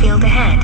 field ahead.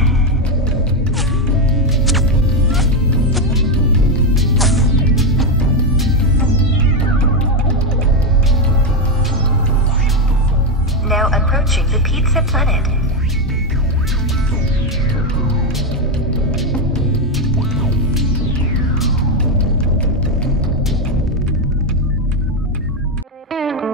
Now approaching the pizza planet.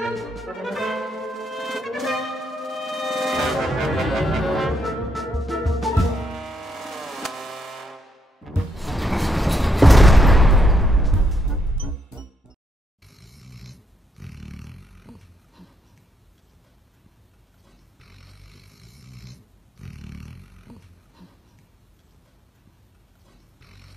Thank you.